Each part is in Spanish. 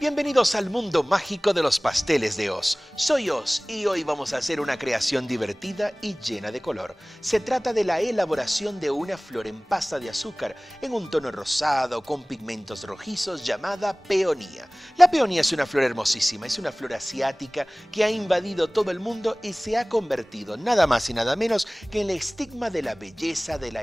Bienvenidos al mundo mágico de los pasteles de Oz. Soy Oz y hoy vamos a hacer una creación divertida y llena de color. Se trata de la elaboración de una flor en pasta de azúcar en un tono rosado con pigmentos rojizos llamada peonía. La peonía es una flor hermosísima, es una flor asiática que ha invadido todo el mundo y se ha convertido nada más y nada menos que en el estigma de la belleza, de la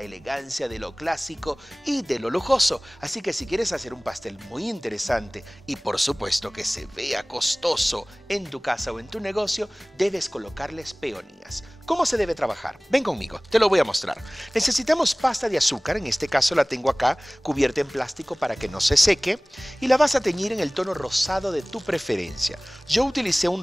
elegancia, de lo clásico y de lo lujoso. Así que si quieres hacer un pastel muy interesante y por supuesto que se vea costoso en tu casa o en tu negocio, debes colocarles peonías. ¿Cómo se debe trabajar? Ven conmigo, te lo voy a mostrar. Necesitamos pasta de azúcar, en este caso la tengo acá cubierta en plástico para que no se seque y la vas a teñir en el tono rosado de tu preferencia. Yo utilicé un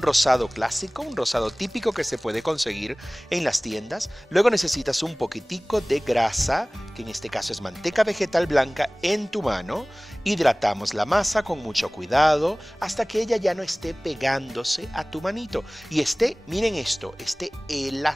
rosado clásico, un rosado típico que se puede conseguir en las tiendas. Luego necesitas un poquitico de grasa, que en este caso es manteca vegetal blanca, en tu mano. Hidratamos la masa con mucho cuidado hasta que ella ya no esté pegándose a tu manito y esté, miren esto, esté elástica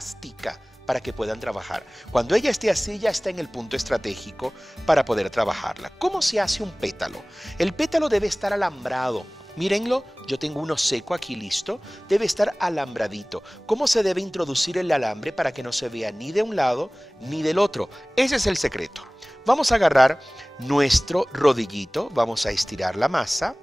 para que puedan trabajar. Cuando ella esté así, ya está en el punto estratégico para poder trabajarla. ¿Cómo se hace un pétalo? El pétalo debe estar alambrado. Mírenlo, yo tengo uno seco aquí listo, debe estar alambradito. ¿Cómo se debe introducir el alambre para que no se vea ni de un lado ni del otro? Ese es el secreto. Vamos a agarrar nuestro rodillito, vamos a estirar la masa,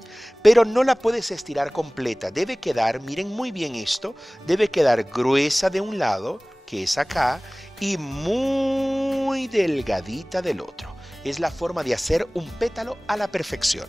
pero no la puedes estirar completa, debe quedar, miren muy bien esto, debe quedar gruesa de un lado, que es acá, y muy delgadita del otro. Es la forma de hacer un pétalo a la perfección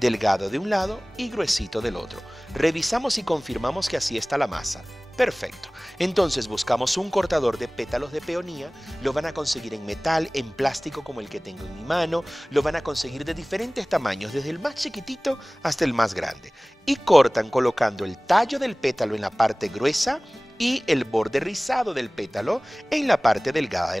delgado de un lado y gruesito del otro. Revisamos y confirmamos que así está la masa. Perfecto. Entonces buscamos un cortador de pétalos de peonía, lo van a conseguir en metal, en plástico como el que tengo en mi mano, lo van a conseguir de diferentes tamaños, desde el más chiquitito hasta el más grande. Y cortan colocando el tallo del pétalo en la parte gruesa y el borde rizado del pétalo en la parte delgada de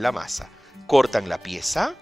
la masa. Cortan la pieza,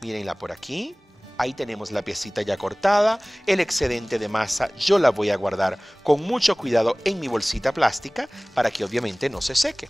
mírenla por aquí, Ahí tenemos la piecita ya cortada, el excedente de masa yo la voy a guardar con mucho cuidado en mi bolsita plástica para que obviamente no se seque.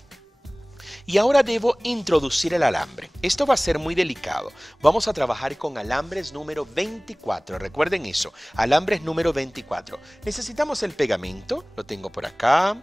Y ahora debo introducir el alambre. Esto va a ser muy delicado. Vamos a trabajar con alambres número 24. Recuerden eso, alambres número 24. Necesitamos el pegamento, lo tengo por acá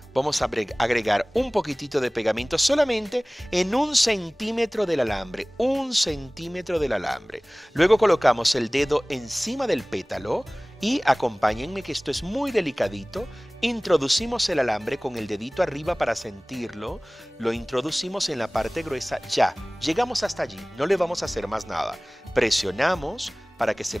vamos a agregar un poquitito de pegamento solamente en un centímetro del alambre, un centímetro del alambre. Luego colocamos el dedo encima del pétalo y acompáñenme que esto es muy delicadito. Introducimos el alambre con el dedito arriba para sentirlo. Lo introducimos en la parte gruesa. Ya, llegamos hasta allí. No le vamos a hacer más nada. Presionamos para que se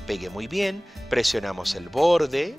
pegue muy bien. Presionamos el borde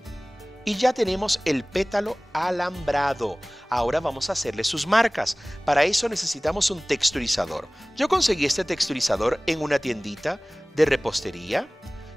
y ya tenemos el pétalo alambrado. Ahora vamos a hacerle sus marcas. Para eso necesitamos un texturizador. Yo conseguí este texturizador en una tiendita de repostería.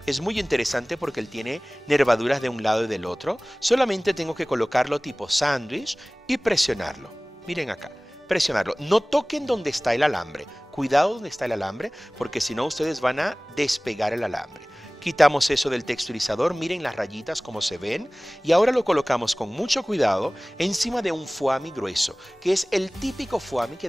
Es muy interesante porque él tiene nervaduras de un lado y del otro. Solamente tengo que colocarlo tipo sándwich y presionarlo. Miren acá, presionarlo. No toquen donde está el alambre. Cuidado donde está el alambre porque si no ustedes van a despegar el alambre. Quitamos eso del texturizador, miren las rayitas como se ven y ahora lo colocamos con mucho cuidado encima de un foami grueso, que es el típico foami que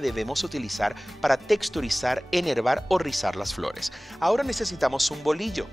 debemos utilizar para texturizar, enervar o rizar las flores. Ahora necesitamos un bolillo,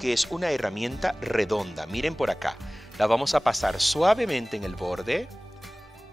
que es una herramienta redonda, miren por acá. La vamos a pasar suavemente en el borde,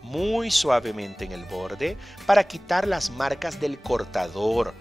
muy suavemente en el borde, para quitar las marcas del cortador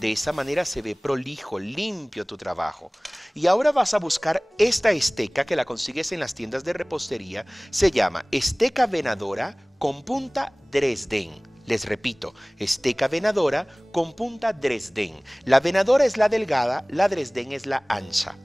de esa manera se ve prolijo, limpio tu trabajo. Y ahora vas a buscar esta esteca que la consigues en las tiendas de repostería. Se llama esteca venadora con punta Dresden. Les repito, esteca venadora con punta Dresden. La venadora es la delgada, la Dresden es la ancha.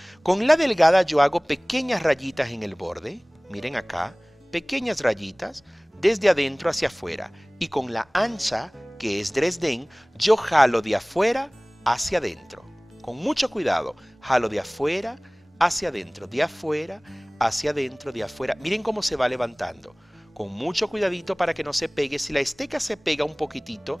Con la delgada yo hago pequeñas rayitas en el borde. Miren acá, pequeñas rayitas desde adentro hacia afuera. Y con la ancha que es Dresden, yo jalo de afuera hacia adentro. Con mucho cuidado, jalo de afuera hacia adentro, de afuera hacia adentro, de afuera. Miren cómo se va levantando. Con mucho cuidadito para que no se pegue. Si la esteca se pega un poquitito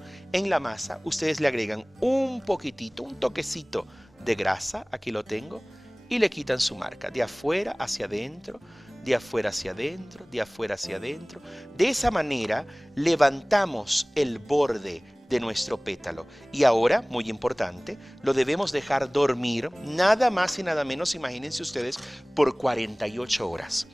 en la masa, ustedes le agregan un poquitito, un toquecito de grasa, aquí lo tengo, y le quitan su marca, de afuera hacia adentro, de afuera hacia adentro, de afuera hacia adentro. De esa manera levantamos el borde de nuestro pétalo. Y ahora, muy importante, lo debemos dejar dormir nada más y nada menos, imagínense ustedes, por 48 horas.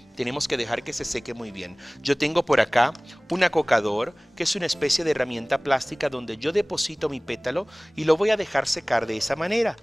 Tenemos que dejar que se seque muy bien. Yo tengo por acá un acocador, que es una especie de herramienta plástica donde yo deposito mi pétalo y lo voy a dejar secar de esa manera.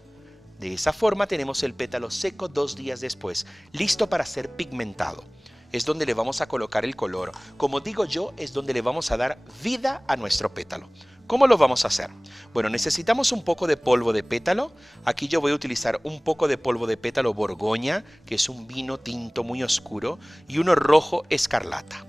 De esa forma tenemos el pétalo seco dos días después, listo para ser pigmentado es donde le vamos a colocar el color. Como digo yo, es donde le vamos a dar vida a nuestro pétalo. ¿Cómo lo vamos a hacer? Bueno, necesitamos un poco de polvo de pétalo. Aquí yo voy a utilizar un poco de polvo de pétalo Borgoña, que es un vino tinto muy oscuro, y uno rojo escarlata.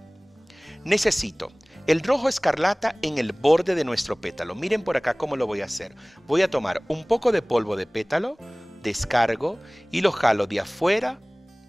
Necesito el rojo escarlata en el borde de nuestro pétalo. Miren por acá cómo lo voy a hacer. Voy a tomar un poco de polvo de pétalo, descargo y lo jalo de afuera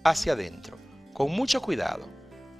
hacia adentro con mucho cuidado,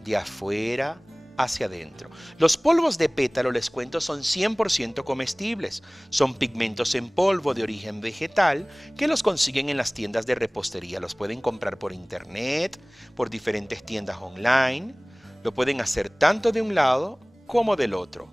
de afuera hacia adentro. Los polvos de pétalo, les cuento, son 100% comestibles. Son pigmentos en polvo de origen vegetal que los consiguen en las tiendas de repostería. Los pueden comprar por internet, por diferentes tiendas online. Lo pueden hacer tanto de un lado como del otro.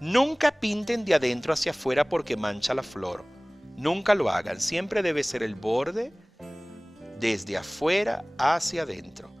Nunca pinten de adentro hacia afuera porque mancha la flor. Nunca lo hagan. Siempre debe ser el borde desde afuera hacia adentro.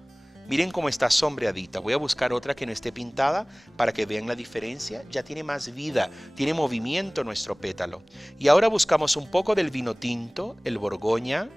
Miren cómo está sombreadita. Voy a buscar otra que no esté pintada para que vean la diferencia. Ya tiene más vida, tiene movimiento nuestro pétalo. Y ahora buscamos un poco del vino tinto, el borgoña,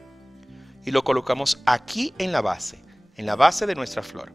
y lo colocamos aquí en la base, en la base de nuestra flor.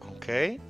¿Ok?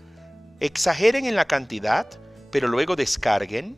Exageren en la cantidad, pero luego descarguen.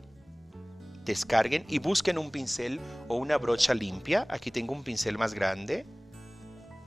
Descarguen y busquen un pincel o una brocha limpia. Aquí tengo un pincel más grande.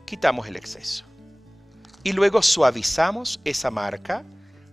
Quitamos el exceso y luego suavizamos esa marca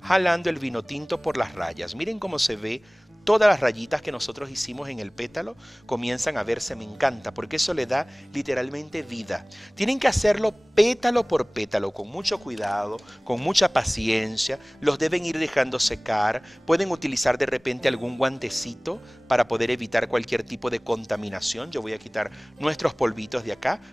jalando el vino tinto por las rayas. Miren cómo se ve todas las rayitas que nosotros hicimos en el pétalo comienzan a verse, me encanta, porque eso le da literalmente vida. Tienen que hacerlo pétalo por pétalo, con mucho cuidado, con mucha paciencia, los deben ir dejando secar, pueden utilizar de repente algún guantecito para poder evitar cualquier tipo de contaminación. Yo voy a quitar nuestros polvitos de acá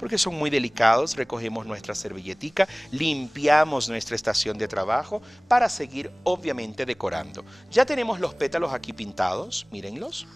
porque son muy delicados, recogemos nuestra servilletica, limpiamos nuestra estación de trabajo para seguir obviamente decorando. Ya tenemos los pétalos aquí pintados mírenlos,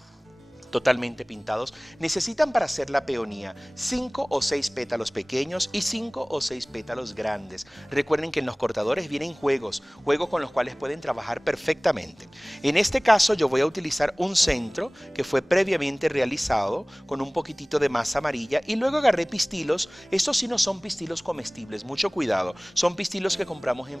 totalmente pintados, necesitan para hacer la peonía cinco o seis pétalos pequeños y cinco o seis pétalos grandes. Recuerden que en los cortadores vienen juegos, juegos con los cuales pueden trabajar perfectamente. En este caso yo voy a utilizar un centro que fue previamente realizado con un poquitito de masa amarilla y luego agarré pistilos. Estos sí no son pistilos comestibles, mucho cuidado. Son pistilos que compramos en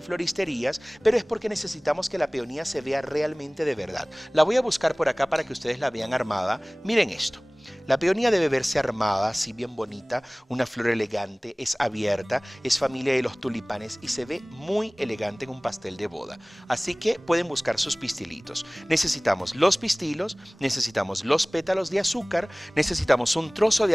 floristerías, pero es porque necesitamos que la peonía se vea realmente de verdad. La voy a buscar por acá para que ustedes la vean armada Miren esto. La peonía debe verse armada, así bien bonita, una flor elegante, es abierta, es familia de los tulipanes y se ve muy elegante en un pastel de boda. Así que pueden buscar sus pistilitos. Necesitamos los pistilos, necesitamos los pétalos de azúcar, necesitamos un trozo de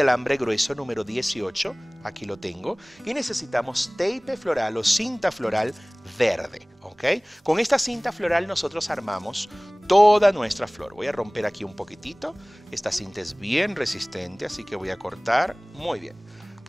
alambre grueso número 18, aquí lo tengo, y necesitamos tape floral o cinta floral verde. ¿ok? Con esta cinta floral nosotros armamos toda nuestra flor. Voy a romper aquí un poquitito. Esta cinta es bien resistente, así que voy a cortar. Muy bien.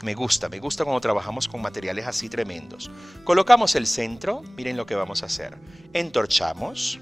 Me gusta, me gusta cuando trabajamos con materiales así tremendos. Colocamos el centro, miren lo que vamos a hacer. Entorchamos,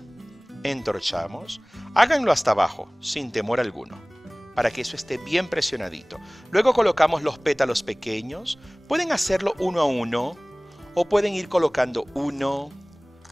entorchamos. Háganlo hasta abajo, sin temor alguno, para que eso esté bien presionadito. Luego colocamos los pétalos pequeños. Pueden hacerlo uno a uno o pueden ir colocando uno,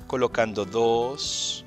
colocando dos,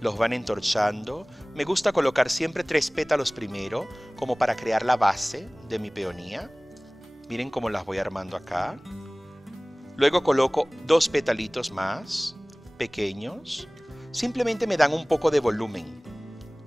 los van entorchando. Me gusta colocar siempre tres pétalos primero, como para crear la base de mi peonía. Miren cómo las voy armando acá. Luego coloco dos petalitos más, pequeños. Simplemente me dan un poco de volumen.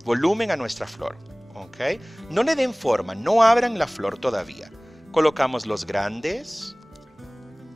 Volumen a nuestra flor. ¿ok? No le den forma, no abran la flor todavía. Colocamos los grandes.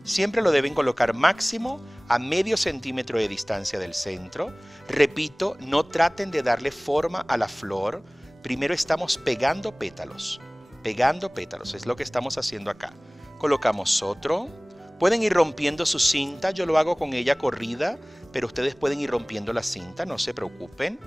Siempre lo deben colocar máximo a medio centímetro de distancia del centro. Repito, no traten de darle forma a la flor. Primero estamos pegando pétalos. Pegando pétalos, es lo que estamos haciendo acá. Colocamos otro. Pueden ir rompiendo su cinta, yo lo hago con ella corrida, pero ustedes pueden ir rompiendo la cinta, no se preocupen.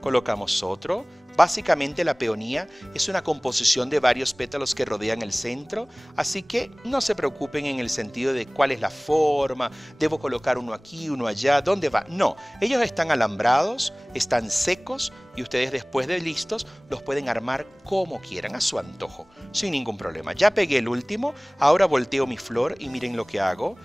Colocamos otro, Básicamente la peonía es una composición de varios pétalos que rodean el centro, así que no se preocupen en el sentido de cuál es la forma, debo colocar uno aquí, uno allá, dónde va. No, ellos están alambrados, están secos y ustedes después de listos los pueden armar como quieran, a su antojo, sin ningún problema. Ya pegué el último, ahora volteo mi flor y miren lo que hago.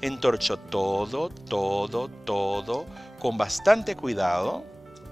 Entorcho todo, todo, todo, con bastante cuidado.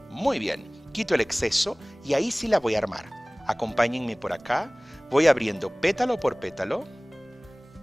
Muy bien quito el exceso y ahí sí la voy a armar. Acompáñenme por acá. Voy abriendo pétalo por pétalo,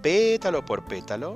pétalo por pétalo,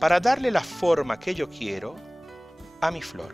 para darle la forma que yo quiero a mi flor.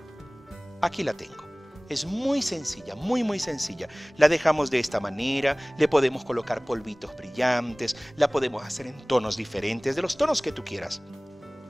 Aquí la tengo. Es muy sencilla, muy muy sencilla. La dejamos de esta manera, le podemos colocar polvitos brillantes, la podemos hacer en tonos diferentes, de los tonos que tú quieras,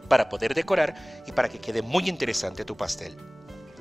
para poder decorar y para que quede muy interesante tu pastel.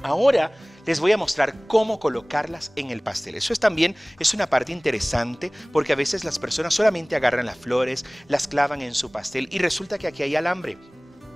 Ahora les voy a mostrar cómo colocarlas en el pastel. Eso es también es una parte interesante porque a veces las personas solamente agarran las flores, las clavan en su pastel y resulta que aquí hay alambre.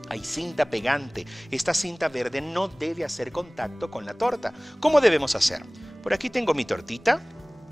Hay cinta pegante. Esta cinta verde no debe hacer contacto con la torta. ¿Cómo debemos hacer? Por aquí tengo mi tortita,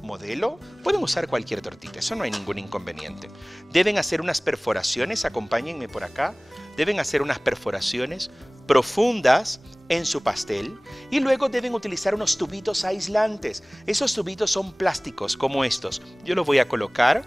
modelo, pueden usar cualquier tortita, eso no hay ningún inconveniente. Deben hacer unas perforaciones, acompáñenme por acá, deben hacer unas perforaciones profundas en su pastel y luego deben utilizar unos tubitos aislantes. Esos tubitos son plásticos como estos. Yo los voy a colocar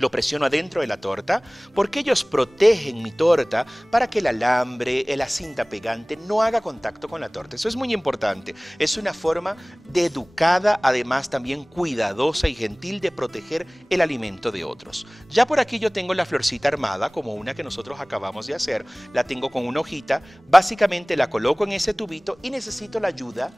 lo presiono adentro de la torta porque ellos protegen mi torta para que el alambre, la cinta pegante no haga contacto con la torta. Eso es muy importante. Es una forma de educada, además también cuidadosa y gentil de proteger el alimento de otros. Ya por aquí yo tengo la florcita armada como una que nosotros acabamos de hacer. La tengo con una hojita. Básicamente la coloco en ese tubito y necesito la ayuda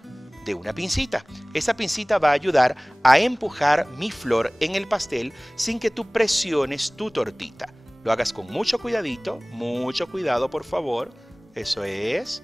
de una pincita. Esa pincita va a ayudar a empujar mi flor en el pastel sin que tú presiones tu tortita. Lo hagas con mucho cuidadito, mucho cuidado por favor. Eso es.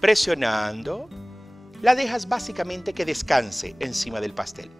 Presionando. La dejas básicamente que descanse encima del pastel.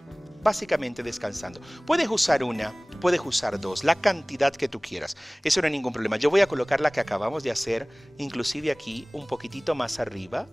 Básicamente descansando. Puedes usar una, puedes usar dos, la cantidad que tú quieras. Eso no hay ningún problema. Yo voy a colocar la que acabamos de hacer, inclusive aquí, un poquitito más arriba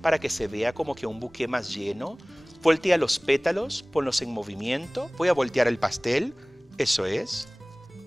para que se vea como que un buque más lleno. Voltea los pétalos, ponlos en movimiento. Voy a voltear el pastel. Eso es.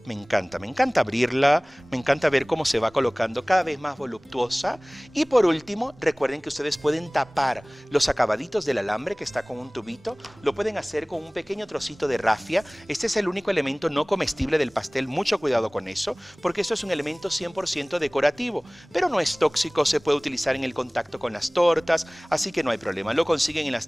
Me encanta, me encanta abrirla, me encanta ver cómo se va colocando cada vez más voluptuosa. Y por último, recuerden que ustedes pueden tapar los acabaditos del alambre que está con un tubito, lo pueden hacer con un pequeño trocito de rafia. Este es el único elemento no comestible del pastel, mucho cuidado con eso, porque esto es un elemento 100% decorativo, pero no es tóxico, se puede utilizar en el contacto con las tortas, así que no hay problema. Lo consiguen en las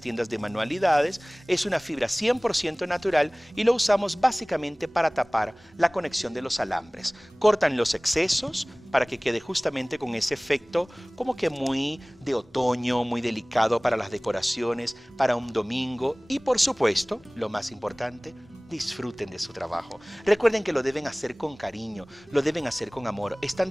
tiendas de manualidades, es una fibra 100% natural y lo usamos básicamente para tapar la de los alambres. Cortan los excesos para que quede justamente con ese efecto como que muy de otoño, muy delicado para las decoraciones, para un domingo y por supuesto, lo más importante, disfruten de su trabajo. Recuerden que lo deben hacer con cariño, lo deben hacer con amor. Están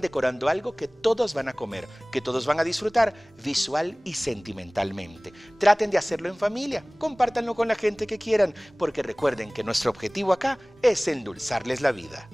decorando algo que todos van a comer, que todos van a disfrutar visual y sentimentalmente. Traten de hacerlo en familia, compártanlo con la gente que quieran, porque recuerden que nuestro objetivo acá es endulzarles la vida.